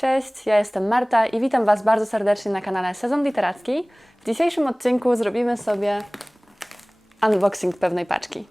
Cześć, ja jestem Marta i witam Was bardzo serdecznie na kanale Sezon Literacki. W dzisiejszym odcinku zrobimy sobie unboxing pewnej paczki.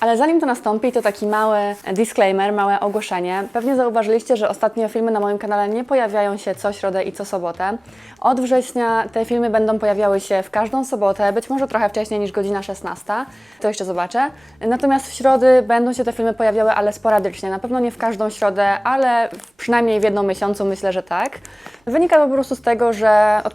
Ale zanim to nastąpi, to taki mały disclaimer, małe ogłoszenie. Pewnie zauważyliście, że ostatnio filmy na moim kanale nie pojawiają się co środę i co sobotę. Od września te filmy będą pojawiały się w każdą sobotę, być może trochę wcześniej niż godzina 16. To jeszcze zobaczę. Natomiast w środy będą się te filmy pojawiały, ale sporadycznie. Na pewno nie w każdą środę, ale przynajmniej w jedną miesiącu myślę, że tak. Wynika to po prostu z tego, że od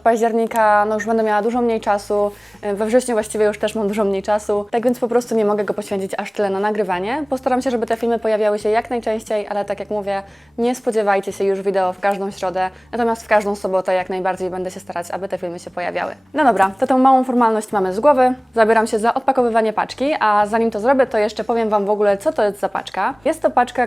października no już będę miała dużo mniej czasu, we wrześniu właściwie już też mam dużo mniej czasu, tak więc po prostu nie mogę go poświęcić aż tyle na nagrywanie. Postaram się, żeby te filmy pojawiały się jak najczęściej, ale tak jak mówię, nie spodziewajcie się już wideo w każdą środę, natomiast w każdą sobotę jak najbardziej będę się starać, aby te filmy się pojawiały. No dobra, to tę małą formalność mamy z głowy, zabieram się za odpakowywanie paczki, a zanim to zrobię, to jeszcze powiem Wam w ogóle, co to jest za paczka. Jest to paczka,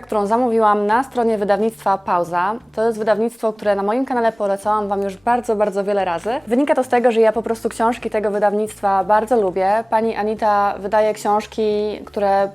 którą zamówiłam na stronie wydawnictwa Pauza. To jest wydawnictwo, które na moim kanale polecałam Wam już bardzo, bardzo wiele razy. Wynika to z tego, że ja po prostu książki tego wydawnictwa bardzo lubię. Pani Anita wydaje książki, które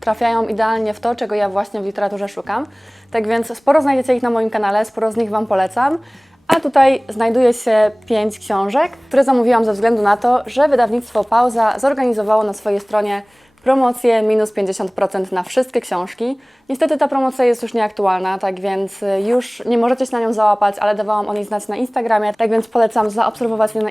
trafiają idealnie w to, czego ja właśnie w literaturze szukam. Tak więc sporo znajdziecie ich na moim kanale, sporo z nich Wam polecam. A tutaj znajduje się pięć książek, które zamówiłam ze względu na to, że wydawnictwo Pauza zorganizowało na swojej stronie promocję minus 50% na wszystkie książki. Niestety ta promocja jest już nieaktualna, tak więc y, już nie możecie się na nią załapać, ale dawałam o niej znać na Instagramie, tak więc polecam zaobserwować mnie na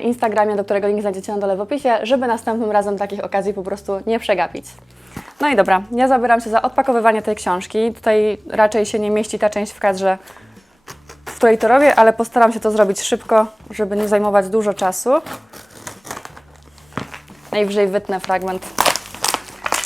Instagramie, do którego link znajdziecie na dole w opisie, żeby następnym razem takich okazji po prostu nie przegapić. No i dobra, ja zabieram się za odpakowywanie tej książki. Tutaj raczej się nie mieści ta część w kadrze, w której to robię, ale postaram się to zrobić szybko, żeby nie zajmować dużo czasu. Najwyżej wytnę fragment,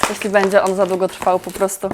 jeśli będzie on za długo trwał po prostu.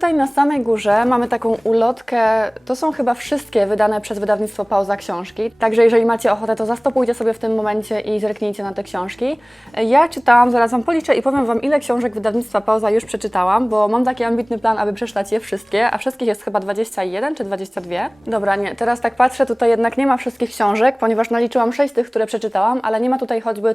Tutaj na samej górze mamy taką ulotkę. To są chyba wszystkie wydane przez wydawnictwo Pauza książki. Także jeżeli macie ochotę, to zastopujcie sobie w tym momencie i zerknijcie na te książki. Ja czytałam, zaraz Wam policzę i powiem Wam, ile książek wydawnictwa Pauza już przeczytałam, bo mam taki ambitny plan, aby przeczytać je wszystkie, a wszystkich jest chyba 21 czy 22. Dobra, nie, teraz tak patrzę, tutaj jednak nie ma wszystkich książek, ponieważ naliczyłam 6 tych, które przeczytałam, ale nie ma tutaj choćby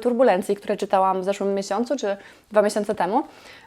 Turbulencji, które czytałam w zeszłym miesiącu czy dwa miesiące temu.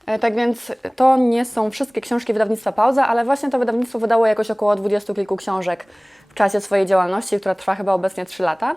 E, Tak więc to nie są wszystkie książki wydawnictwa Pauza, ale właśnie to wydawnictwo wydało jakoś około dwudziestu kilku książek w czasie swojej działalności, która trwa chyba obecnie 3 lata.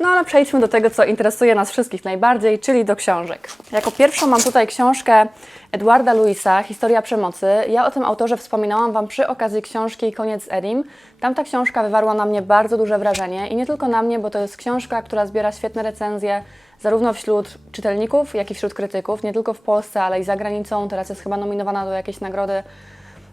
No ale przejdźmy do tego, co interesuje nas wszystkich najbardziej, czyli do książek. Jako pierwszą mam tutaj książkę Edwarda Luisa, Historia przemocy. Ja o tym autorze wspominałam Wam przy okazji książki Koniec Edim. Tamta książka wywarła na mnie bardzo duże wrażenie i nie tylko na mnie, bo to jest książka, która zbiera świetne recenzje zarówno wśród czytelników, jak i wśród krytyków, nie tylko w Polsce, ale i za granicą. Teraz jest chyba nominowana do jakiejś nagrody.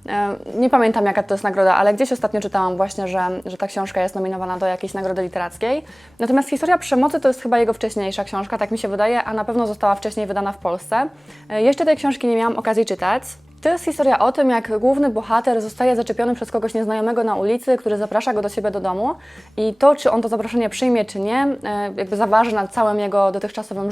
E, Nie pamiętam jaka to jest nagroda, ale gdzieś ostatnio czytałam właśnie, że, że ta książka jest nominowana do jakiejś nagrody literackiej. Natomiast Historia przemocy to jest chyba jego wcześniejsza książka, tak mi się wydaje, a na pewno została wcześniej wydana w Polsce. E, Jeszcze tej książki nie miałam okazji czytać. To jest historia o tym, jak główny bohater zostaje zaczepiony przez kogoś nieznajomego na ulicy, który zaprasza go do siebie do domu i to, czy on to zaproszenie przyjmie, czy nie, e, jakby zaważy nad całym jego dotychczasowym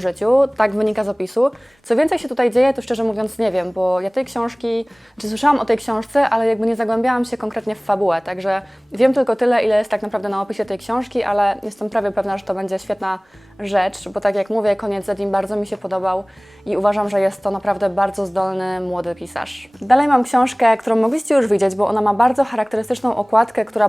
życiu. Tak wynika z opisu. Co więcej się tutaj dzieje, to szczerze mówiąc nie wiem, bo ja tej książki, czy słyszałam o tej książce, ale jakby nie zagłębiałam się konkretnie w fabułę, także wiem tylko tyle, ile jest tak naprawdę na opisie tej książki, ale jestem prawie pewna, że to będzie świetna rzecz, bo tak jak mówię, Koniec Zedim bardzo mi się podobał i uważam, że jest to naprawdę bardzo zdolny młody pisarz. Dalej mam książkę, którą mogliście już widzieć, bo ona ma bardzo charakterystyczną okładkę, która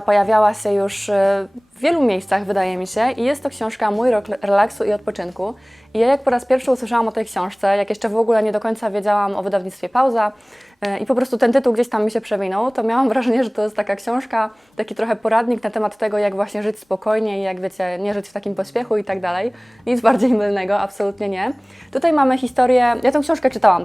pojawiała się już e, w wielu miejscach, wydaje mi się, i jest to książka Mój rok relaksu i odpoczynku. I ja jak po raz pierwszy usłyszałam o tej książce, jak jeszcze w ogóle nie do końca wiedziałam o wydawnictwie Pauza e, i po prostu ten tytuł gdzieś tam mi się przewinął, to miałam wrażenie, że to jest taka książka, taki trochę poradnik na temat tego, jak właśnie żyć spokojnie i jak wiecie, nie żyć w takim pośpiechu i tak dalej. Nic bardziej mylnego, absolutnie nie. Tutaj mamy historię, ja tę książkę czytałam,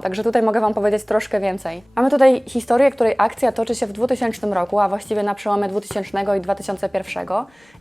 także tutaj mogę Wam powiedzieć troszkę więcej. Mamy tutaj historię, której akcja toczy się w 2000 roku, a właściwie na przełomie 2000 i 2001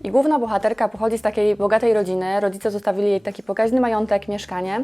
i główna bohaterka pochodzi z takiej bogatej rodziny, rodzice zostawili jej taki pokaźny majątek, mieszkanie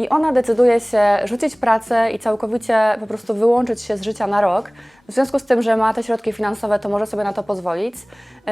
i ona decyduje się rzucić pracę i całkowicie po prostu wyłączyć się z życia na rok. W związku z tym, że ma te środki finansowe, to może sobie na to pozwolić.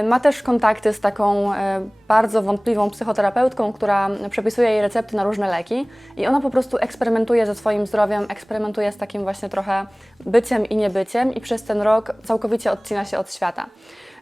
Ma też kontakty z taką e, bardzo wątpliwą psychoterapeutką, która przepisuje jej recepty na różne leki i ona po prostu eksperymentuje ze swoim zdrowiem, eksperymentuje z takim właśnie trochę byciem i niebyciem i przez ten rok całkowicie odcina się od świata.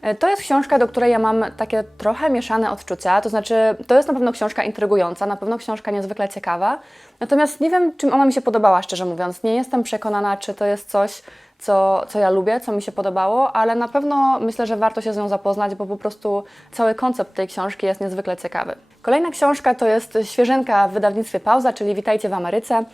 E, To jest książka, do której ja mam takie trochę mieszane odczucia, to znaczy to jest na pewno książka intrygująca, na pewno książka niezwykle ciekawa, natomiast nie wiem, czym ona mi się podobała, szczerze mówiąc. Nie jestem przekonana, czy to jest coś, co, co ja lubię, co mi się podobało, ale na pewno myślę, że warto się z nią zapoznać, bo po prostu cały koncept tej książki jest niezwykle ciekawy. Kolejna książka to jest świeżynka w wydawnictwie Pauza, czyli Witajcie w Ameryce,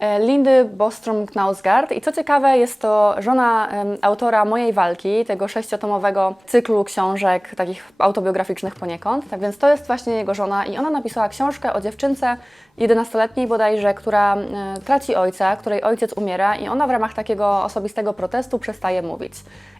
e, Lindy Bostrom Knausgard. I co ciekawe, jest to żona autora Mojej Walki, tego sześciotomowego cyklu książek, takich autobiograficznych poniekąd. Tak więc to jest właśnie jego żona i ona napisała książkę o dziewczynce 11-letniej bodajże, która traci ojca, której ojciec umiera i ona w ramach takiego osobistego protestu przestaje mówić.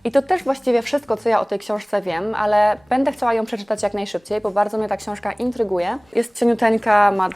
I to też właściwie wszystko, co ja o tej książce wiem, ale będę chciała ją przeczytać jak najszybciej, bo bardzo mnie ta książka intryguje. Jest cieniuteńka, ma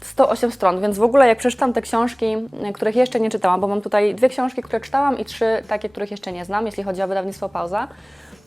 108 stron, więc w ogóle jak przeczytam te książki, y, których jeszcze nie czytałam, bo mam tutaj dwie książki, które czytałam i trzy takie, których jeszcze nie znam, jeśli chodzi o wydawnictwo Pauza,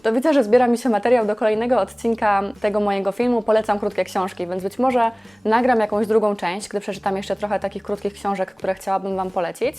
to widzę, że zbiera mi się materiał do kolejnego odcinka tego mojego filmu. Polecam krótkie książki, więc być może nagram jakąś drugą część, gdy przeczytam jeszcze trochę takich krótkich książek, które chciałabym Wam polecić.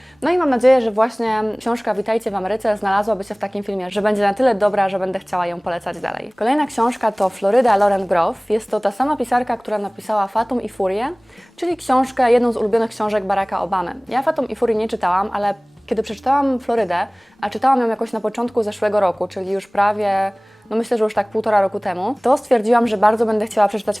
No i mam nadzieję, że właśnie książka Witajcie w Ameryce znalazłaby się w takim filmie, że będzie na tyle dobra, że będę chciała ją polecać dalej. Kolejna książka to Floryda Lauren Groff. Jest to ta sama pisarka, która napisała Fatum i Furię, czyli książkę, jedną z ulubionych książek Baracka Obamy. Ja Fatum i Furię nie czytałam, ale kiedy przeczytałam Florydę, a czytałam ją jakoś na początku zeszłego roku, czyli już prawie, no myślę, że już tak półtora roku temu, to stwierdziłam, że bardzo będę chciała przeczytać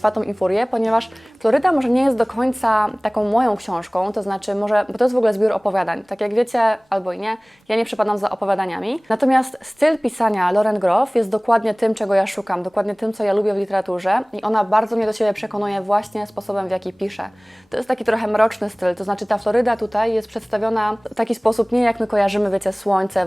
Fatum i Furię, ponieważ Floryda może nie jest do końca taką moją książką, to znaczy może, bo to jest w ogóle zbiór opowiadań. Tak jak wiecie, albo i nie, ja nie przepadam za opowiadaniami. Natomiast styl pisania Lauren Groff jest dokładnie tym, czego ja szukam, dokładnie tym, co ja lubię w literaturze i ona bardzo mnie do siebie przekonuje właśnie sposobem, w jaki pisze. To jest taki trochę mroczny styl, to znaczy ta Floryda tutaj jest przedstawiona w taki sposób, nie jak my kojarzymy, wiecie, słońce,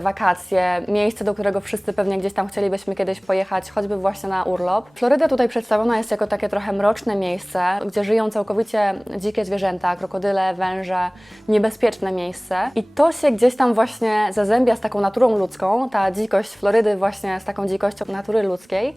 wakacje, miejsce, do którego wszyscy pewnie gdzieś tam chcielibyśmy kiedyś pojechać, choćby właśnie na urlop. Floryda tutaj przedstawiona jest jako takie trochę mroczne miejsce, gdzie żyją całkowicie dzikie zwierzęta, krokodyle, węże, niebezpieczne miejsce. I to się gdzieś tam właśnie zazębia z taką naturą ludzką, ta dzikość Florydy właśnie z taką dzikością natury ludzkiej.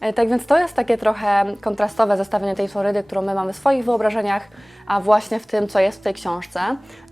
E, Tak więc to jest takie trochę kontrastowe zestawienie tej Florydy, którą my mamy w swoich wyobrażeniach, a właśnie w tym, co jest w tej książce.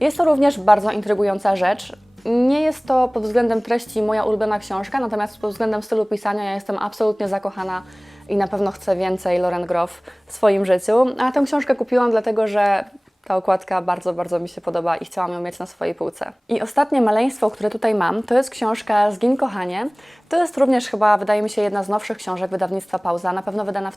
Jest to również bardzo intrygująca rzecz. Nie jest to pod względem treści moja ulubiona książka, natomiast pod względem stylu pisania ja jestem absolutnie zakochana i na pewno chcę więcej Lauren Groff w swoim życiu. A tę książkę kupiłam dlatego, że ta okładka bardzo, bardzo mi się podoba i chciałam ją mieć na swojej półce. I ostatnie maleństwo, które tutaj mam, to jest książka Zgin kochanie. To jest również chyba, wydaje mi się, jedna z nowszych książek wydawnictwa Pauza, na pewno wydana w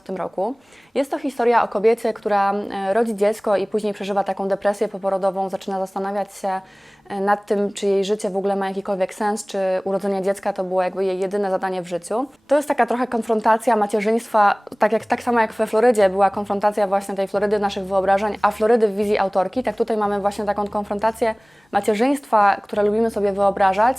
tym roku. Jest to historia o kobiecie, która e, rodzi dziecko i później przeżywa taką depresję poporodową, zaczyna zastanawiać się e, nad tym, czy jej życie w ogóle ma jakikolwiek sens, czy urodzenie dziecka to było jakby jej jedyne zadanie w życiu. To jest taka trochę konfrontacja macierzyństwa, tak, jak, tak samo jak we Florydzie była konfrontacja właśnie tej Florydy naszych wyobrażeń, a Florydy w wizji autorki, tak tutaj mamy właśnie taką konfrontację macierzyństwa, które lubimy sobie wyobrażać,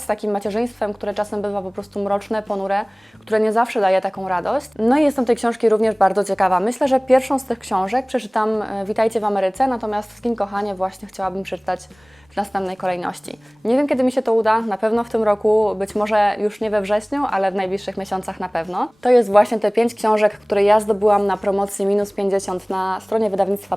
z takim macierzyństwem, które czasem bywa po prostu mroczne, ponure, które nie zawsze daje taką radość. No i jestem tej książki również bardzo ciekawa. Myślę, że pierwszą z tych książek przeczytam e, Witajcie w Ameryce, natomiast Skin Kochanie właśnie chciałabym przeczytać w następnej kolejności. Nie wiem, kiedy mi się to uda, na pewno w tym roku, być może już nie we wrześniu, ale w najbliższych miesiącach na pewno. To jest właśnie te pięć książek, które ja zdobyłam na promocji minus 50 na stronie wydawnictwa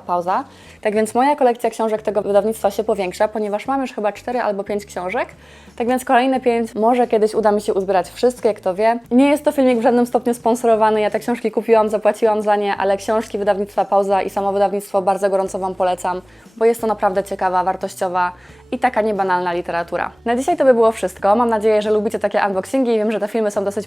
Pauza. Tak więc moja kolekcja książek tego wydawnictwa się powiększa, ponieważ mam już chyba cztery albo pięć książek. Tak więc kolejne pięć, może kiedyś uda mi się uzbierać wszystkie, kto wie. Nie jest to filmik w żadnym stopniu sponsorowany, ja te książki kupiłam, zapłaciłam za nie, ale książki wydawnictwa Pauza i samo wydawnictwo bardzo gorąco Wam polecam, bo jest to naprawdę ciekawa, wartościowa i taka niebanalna literatura. Na dzisiaj to by było wszystko. Mam nadzieję, że lubicie takie unboxingi. Wiem, że te filmy są dosyć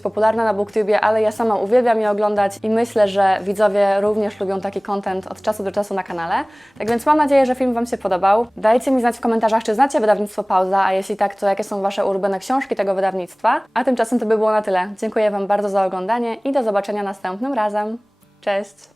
popularne na BookTubie, ale ja sama uwielbiam je oglądać i myślę, że widzowie również lubią taki content od czasu do czasu na kanale. Tak więc mam nadzieję, że film Wam się podobał. Dajcie mi znać w komentarzach, czy znacie wydawnictwo Pauza, a jeśli tak, to jakie są Wasze ulubione książki tego wydawnictwa. A tymczasem to by było na tyle. Dziękuję Wam bardzo za oglądanie i do zobaczenia następnym razem. Cześć!